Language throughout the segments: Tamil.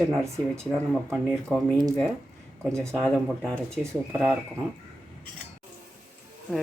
ரேஷன் அரிசி வச்சு தான் நம்ம பண்ணியிருக்கோம். மீன்க கொஞ்சம் சாதம் போட்டு அரைச்சி சூப்பராக இருக்கும்.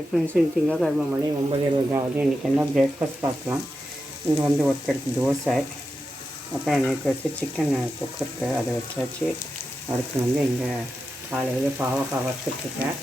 ஃப்ரெண்ட்ஸ் திங்கக்கிழமை மணி ஒம்பது இருபது ஆகுது இன்றைக்கி என்ன? பிரேக்ஃபாஸ்ட் பார்க்கலாம். இங்கே வந்து ஒருத்தருக்கு தோசை. அப்புறம் நேற்று வச்சு சிக்கன் தொக்கு அதை அதை வச்சாச்சு. அடுத்து வந்து இங்கே காலையில் பாவக்காய் வச்சுட்ருக்கேன்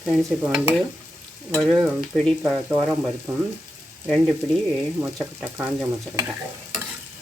ஃப்ரெண்ட்ஸ் இப்போ வந்து ஒரு பிடி ப தோரம் பருப்பும் ரெண்டு பிடி மொச்சக்கட்டை காஞ்ச மொச்சக்கட்டை.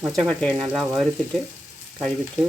மொச்சக்கொட்டையை நல்லா வறுத்துட்டு கழுவிட்டு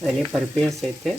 அதிலே பருப்பையும் சேர்த்து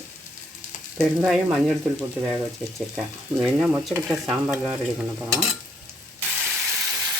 பெருங்காயம் மஞ்சள் தூள் போட்டு வேக வச்சு வச்சுருக்கேன். என்ன மொச்சக்கொட்டை சாம்பார் தான் ரெடி பண்ண போகிறோம்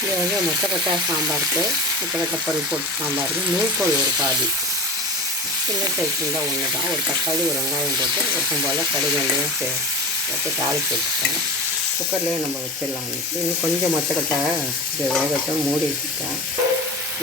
இது வந்து மொச்சக்கொட்டை சாம்பாருக்கு மொச்சக்கொட்டை பருப்பு போட்டு சாம்பாருக்கு நூல்கோல் ஒரு பாதி. சின்ன சைஸ் தான் ஒன்று தான். ஒரு தக்காளி ஒரு வெங்காயம் போட்டு எப்பவும் போல் கடுகெண்டையும் சே போட்டு தாளிச்சு வச்சுட்டேன் குக்கர்லேயே நம்ம வச்சிடலாம். இன்னும் கொஞ்சம் மொச்சக்கொட்டை இது வேகத்தை மூடி வச்சுருக்கேன்.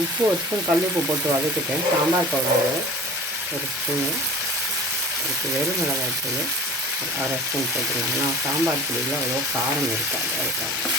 உப்பு ஒரு ஸ்பூன் கல் உப்பு போட்டு வதக்கிட்டேன். சாம்பார் பவுடரு ஒரு ஸ்பூனு. அதுக்கு வெறும் மிளகாய் தூள் ஒரு அரை ஸ்பூன் போட்டுருங்க ஆனால் சாம்பார் பொடியில் அவ்வளோ காரம் இருக்காது அதுக்காக.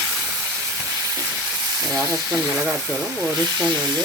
ஒரு அரை ஸ்பூன் மிளகாய் தூளும் ஒரு ஸ்பூன் வந்து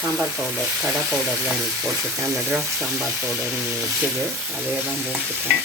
சாம்பார் பவுடர் கடை பவுடர்லாம் எனக்கு போட்டுருக்கேன். மெட்ராஸ் சாம்பார் பவுடர் வச்சுது அதே தான் போட்டுருக்கேன்.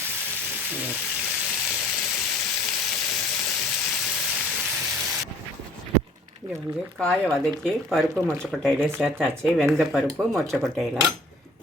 இங்கே வந்து காயை வதக்கி பருப்பு மொச்சக்கொட்டையிலே சேர்த்தாச்சு. வெந்த பருப்பு மொச்சக்கொட்டையில்.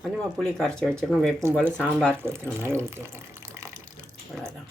கொஞ்சமாக புளி கரைச்சி வச்சுருக்கோம். வைப்பும் போல் சாம்பார் ஊற்றுற மாதிரி ஊற்றிடுவோம் அவ்வளோதான்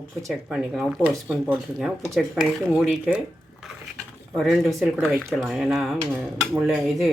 உப்பு செக் பண்ணிக்கலாம். உப்பு ஒரு ஸ்பூன் போட்டிருக்கேன் உப்பு செக் பண்ணிவிட்டு மூடிட்டு ஒரு ரெண்டு விசில் கூட வைக்கலாம். ஏன்னா முள்ள இது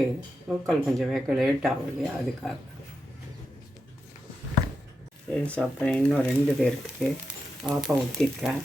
நூக்கல் கொஞ்சம் வைக்க லேட் ஆகும் இல்லையா? அதுக்காக. சரி சாப்பிட்றேன். இன்னும் ரெண்டு பேருக்கு ஆப்பம் ஊற்றிருக்கேன்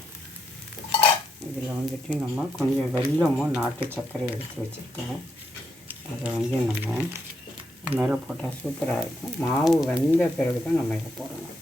இதில் வந்துட்டு நம்ம கொஞ்சம் வெள்ளமும் நாட்டு சர்க்கரையும் எடுத்து வச்சுருக்கோம். அதை வந்து நம்ம மேலே போட்டால் சூப்பராக இருக்கும். மாவு வெந்த பிறகு தான் நம்ம இதை போடணும்.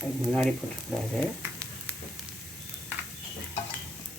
அதுக்கு முன்னாடி போட்டுக்கூடாது.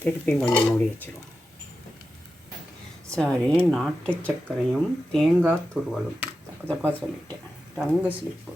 திருப்பியும் கொஞ்சம் மூடி வச்சுருவோம். சாரி நாட்டு சர்க்கரையும் தேங்காய் துருவலும். தப்பு தப்பாக சொல்லிட்டேன். டங்கு ஸ்லிப்பு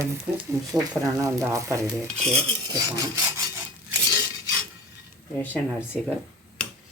அதுக்கு சூப்பரான அந்த ஆப்பர் ரெடி வச்சுருக்கோம் ரேஷன் அரிசிகள்.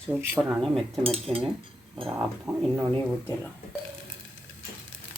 சூப்பரான மெத்து மெத்துன்னு ஒரு ஆப்பம். இன்னொன்னே ஊற்றிடலாம்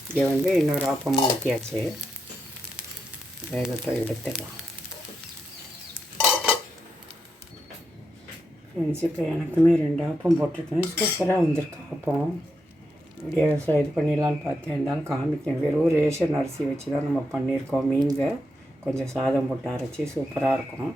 இங்கே வந்து இன்னொரு ஆப்பமாக ஊற்றியாச்சு வேகத்தை எடுத்துடலாம். ஃப்ரெண்ட்ஸ் இப்போ எனக்குமே ரெண்டு ஆப்பம் போட்டிருக்கேன். சூப்பராக வந்திருக்கு ஆப்பம். வீடியோ இது பண்ணிடலான்னு பார்த்தேன். இருந்தாலும் காமிக்கேன். வெறும் ரேஷன் அரிசி வச்சு தான் நம்ம பண்ணியிருக்கோம். மீன்கள் கொஞ்சம் சாதம் போட்டு அரைச்சி சூப்பராக இருக்கும்.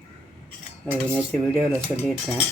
நேற்று வீடியோவில் சொல்லியிருக்கேன்.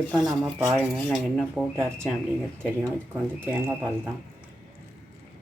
இப்போ நாம் பாருங்கள் நான் என்ன போட்டு அரைச்சேன் அப்படிங்கிறது தெரியும். இதுக்கு வந்து தேங்காய் பால் தான்.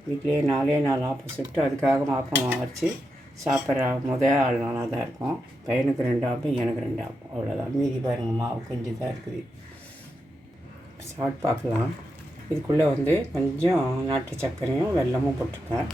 வீட்லேயே நாலே நாள் ஆப்பம் சுட்டு அதுக்காக ஆப்பம் வச்சு சாப்பிட்ற முதல் ஆள் நாளாக தான் இருக்கும். பையனுக்கு ரெண்டு ஆப்பம் எனக்கு ரெண்டு ஆப்பம். அவ்வளோதான் மீதி பாருங்கள் மாவு கொஞ்சம் தான் இருக்குது. சாப்பிட்டு பார்க்கலாம். இதுக்குள்ளே வந்து கொஞ்சம் நாட்டு சர்க்கரையும் வெல்லமும் போட்டிருக்கேன்.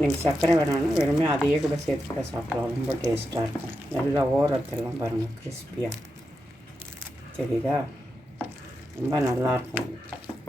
நீங்கள் சர்க்கரை வேணாலும் வெறுமே அதையே கூட சேர்த்து கூட சாப்பிடலாம். ரொம்ப டேஸ்ட்டாக இருக்கும். எல்லா ஓரத்தெல்லாம் பாருங்கள் கிறிஸ்பியாக தெரியுதா? ரொம்ப நல்லாயிருக்கும்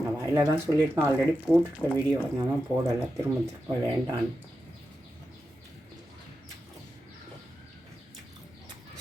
நான் வாயில் தான் சொல்லியிருக்கேன். ஆல்ரெடி போட்டுருக்க வீடியோ வந்தாலும் போடலை. திரும்ப திரும்ப வேண்டான்னு.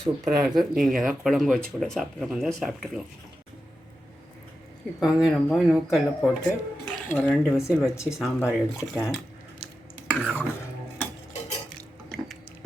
சூப்பராக இருக்குது நீங்கள் எதாவது குழம்பு வச்சு கூட சாப்பிட்ற மாதிரி தான் சாப்பிட்டுக்கலாம். இப்போ வந்து நம்ம நூக்கல்ல போட்டு ஒரு ரெண்டு விசில் வச்சு சாம்பார் எடுத்துட்டேன்.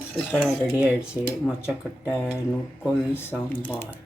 சூப்பராக ரெடி ஆகிடுச்சு மொச்சக்கொட்டை நூக்கல் சாம்பார்.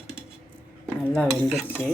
நல்லா வெந்துருச்சு.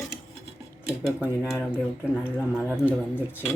திருப்பி கொஞ்ச நேரம் அப்படியே விட்டு நல்லா மலர்ந்து வந்துடுச்சு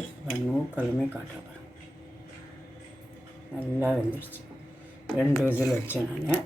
நூக்களுமே காட்டுறேன் நல்லா வெந்துருச்சு. ரெண்டு விசில் வச்சேன் நான்.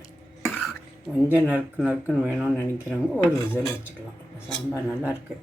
கொஞ்சம் நறுக்கு நறுக்குன்னு வேணும்னு நினைக்கிறவங்க ஒரு விசில் வச்சுக்கலாம். சாம்பார் நல்லாயிருக்கு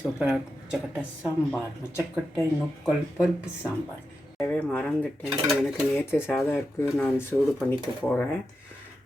சூப்பராக இருக்கும் மொச்சக்கொட்டை சாம்பார் மொச்சக்கொட்டை நொக்கல் பருப்பு சாம்பார். தேவை மறந்துட்டேன். எனக்கு நேற்று சாதம் இருக்குது நான் சூடு பண்ணிக்க போகிறேன்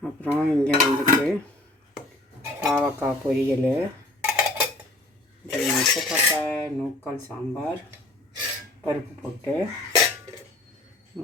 அப்புறம் இங்கே வந்துட்டு பாவக்காய் பொரியல் மொச்சக்கொட்டை நூக்கல் சாம்பார் பருப்பு போட்டு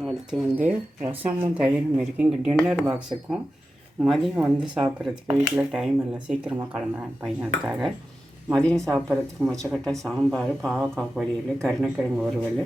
அடுத்து வந்து ரசமும் தயிரும் இருக்குது இங்கே டின்னர் பாக்ஸுக்கும் மதியம் வந்து சாப்பிட்றதுக்கு வீட்டில் டைம் இல்லை. சீக்கிரமாக கிளம்புறேன் பையன் அதுக்காக. மதியம் சாப்பிட்றதுக்கு மொச்சக்கட்டை சாம்பார் பாவக்காய் பொரியல் கருணக்கிழங்கு வறுவல்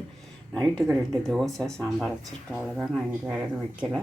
நைட்டுக்கு ரெண்டு தோசை சாம்பார் வச்சுருக்கேன். அவ்வளோதான் நான் எனக்கு வேறு எதுவும் வைக்கல.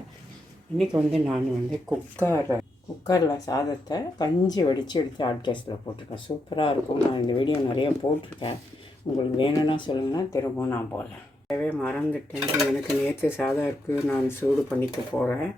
இன்றைக்கி வந்து நான் வந்து குக்கர் குக்கரில் சாதத்தை கஞ்சி வடித்து எடுத்து ஆட்கேஸில் போட்டிருக்கேன். சூப்பராக இருக்கும். நான் இந்த வீடியோ நிறைய போட்டிருக்கேன். உங்களுக்கு வேணும்னா சொல்லுங்கன்னா திரும்பவும் நான் போகல தேவே மறந்துட்டேன். எனக்கு நேற்று சாதம் இருக்குது நான் சூடு பண்ணிக்க போகிறேன்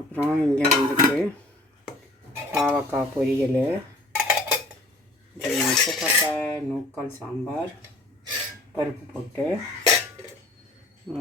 அப்புறம் இங்கே வந்துட்டு பாவக்காய் பொரியல் மொச்சக்கொட்டை நூக்கால் சாம்பார் பருப்பு போட்டு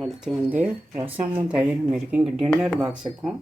அடுத்து வந்து ரசமும் தயிரும் இருக்குது இங்கே டின்னர் பாக்ஸுக்கும்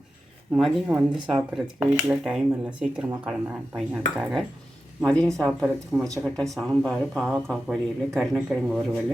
மதியம் வந்து சாப்பிட்றதுக்கு வீட்டில் டைம் இல்லை. சீக்கிரமாக கிளம்புறான் பையன் அதுக்காக. மதியம் சாப்பிட்றதுக்கு மொச்சக்கட்டை சாம்பார் பாவக்காய் பொரியல் கருணக்கிழங்கு வறுவல்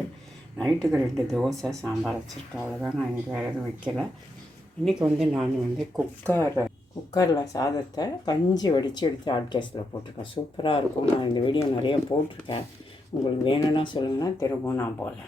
நைட்டுக்கு ரெண்டு தோசை சாம்பார் வச்சுருக்கேன். அவ்வளோதான் நான் எனக்கு வேறு எதுவும் வைக்கல. இன்றைக்கி வந்து நான் வந்து குக்கர் குக்கரில் சாதத்தை கஞ்சி வடித்து எடுத்து ஆட்கேஸில் போட்டிருக்கேன். சூப்பராக இருக்கும். நான் இந்த வீடியோ நிறைய போட்டிருக்கேன். உங்களுக்கு வேணும்னா சொல்லுங்கன்னா திரும்பவும் நான் போகல